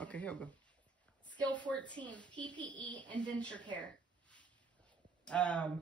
Okay, here we go. Skill 14, PPE and denture care. Um,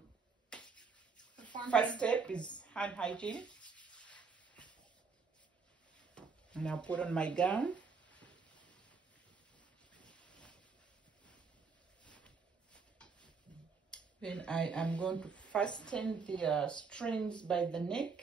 Perform first step is hand hygiene. And I'll put on my gown. Then I am going to fasten the uh, strings by the neck.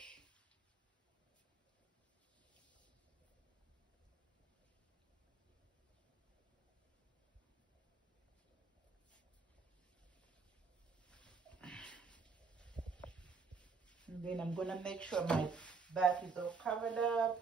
Then I'm gonna make sure my back is all covered up.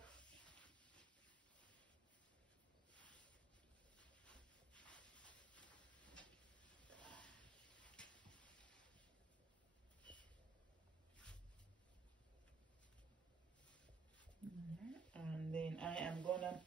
And then I am gonna,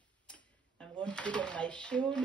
I'm going to put on my shield. I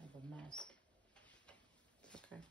have a mask. Okay.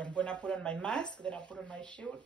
I'm gonna put on my mask, then I'll put on my shield.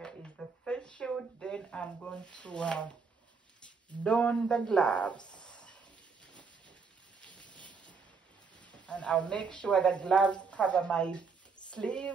There is the face shield. Then I'm going to uh, don the gloves. And I'll make sure the gloves cover my sleeve.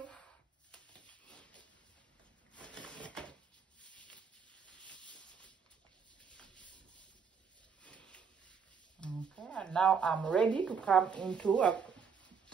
Okay, and now I'm ready to come into a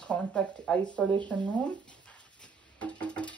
contact isolation room.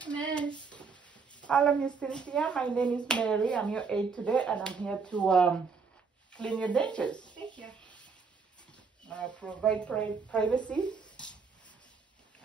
Miss. Hello, Miss Cynthia. My name is Mary. I'm your aide today, and I'm here to um, clean your dentures. Thank you. uh, provide pri- privacy.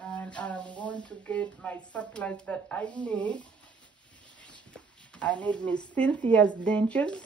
And I'm going to get my supplies that I need. I need Miss Cynthia's dentures.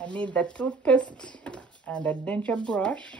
I need the toothpaste and a denture brush.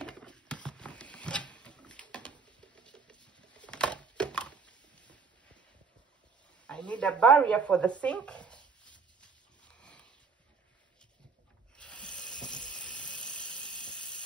I need a barrier for the sink.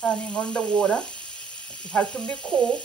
turning on the water. It has to be cool.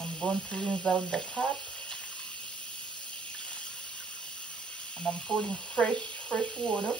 I'm going to rinse out the tap. And I'm putting fresh, fresh water.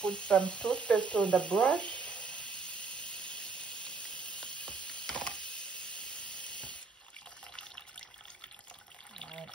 Put some toothpaste on the brush.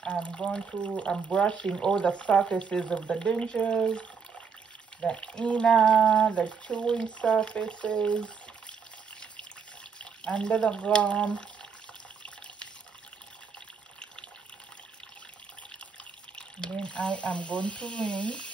I'm going to, I'm brushing all the surfaces of the dentures, the inner, the chewing surfaces, under the gum. Then I am going to rinse.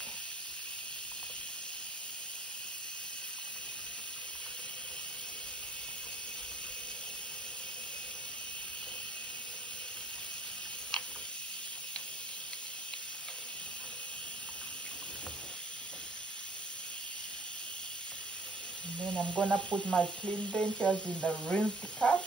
Then I'm gonna put my clean dentures in the rinsed cup.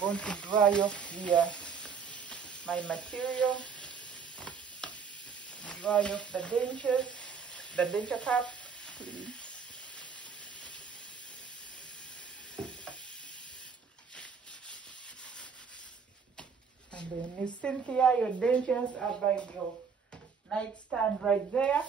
Going to dry off the, uh, my material. Dry off the dentures, the denture cup. And then Miss Cynthia, your dentures are by your nightstand right there.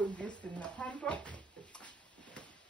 Put this in the hamper.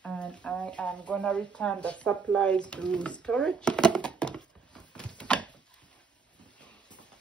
And I am gonna return the supplies to storage.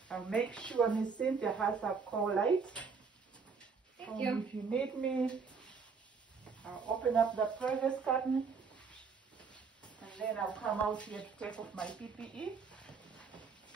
I'll make sure Miss Cynthia has her call light. Thank Um, you. If you need me, I'll open up the previous curtain and then I'll come out here to take off my PPE.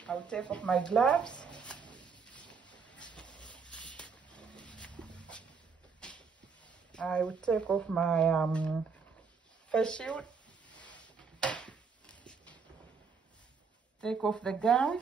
I'll take off my gloves. I will take off my um, face shield. Take off the gown.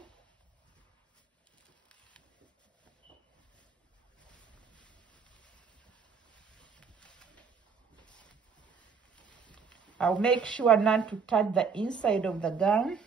I'll make sure not to touch the inside of the gown,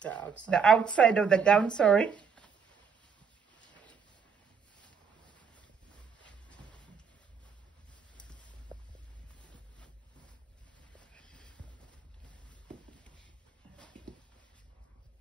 The outside. the outside of the gown, sorry.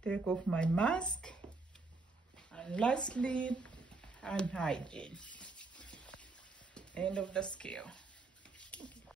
Take off my mask. And lastly, hand hygiene. End of the scale.